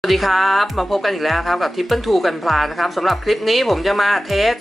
สวัสดีครับ มาพบกันอีกแล้วครับกับทิปเปิลทูกันพลานะครับสำหรับคลิปนี้ผมจะมาเทส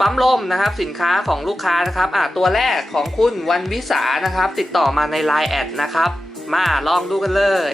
ปั๊มลมนะครับ สินค้าของลูกค้านะครับอะตัวแรกของคุณวันวิสานะครับ ติดต่อมาใน Line แอดนะครับ มาลองดูกันเลย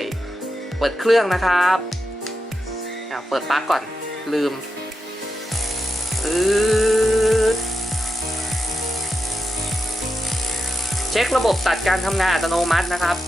เปิดเครื่องนะครับอะเปิดปลั๊กก่อนลืมอืดเช็คระบบตัดการทำงานอัตโนมัตินะครับ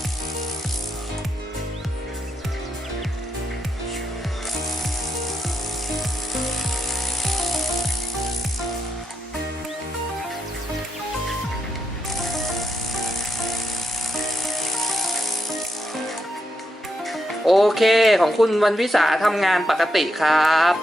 โอเค ของคุณวันวิสาทำงานปกติครับ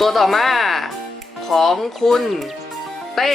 ตัวต่อมาของคุณเต้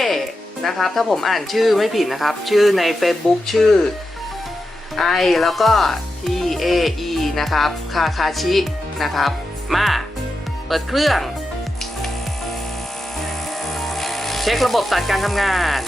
นะครับ ถ้าผมอ่านชื่อไม่ผิดนะครับ ชื่อใน Facebook ชื่อ I แล้วก็ T A E นะครับ คาคาชินะครับ มา เปิดเครื่อง เช็คระบบตัดการทำงาน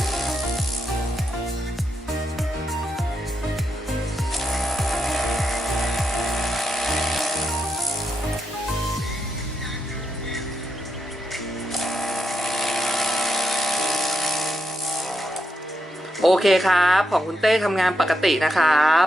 โอเคครับ ของคุณเต้ทำงานปกตินะครับ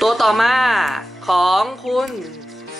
ตัวต่อมาของคุณ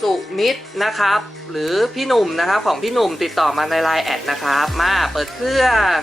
สุมิตรนะครับ หรือพี่หนุ่มนะครับ ของพี่หนุ่มติดต่อมาใน Line แอดนะครับ มาเปิดเครื่อง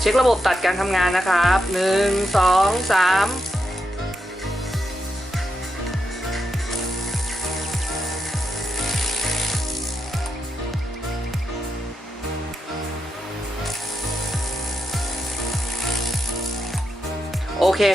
เช็คระบบตัดการทำงานนะครับ 1 2 3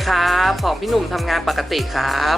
ครับ ของพี่หนุ่มทำงานปกติครับ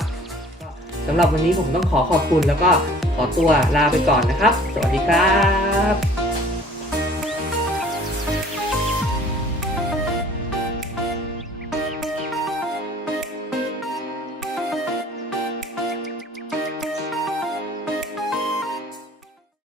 สำหรับวันนี้ผมต้องขอขอบคุณแล้วก็ขอตัวลาไปก่อนนะครับ สวัสดีครับ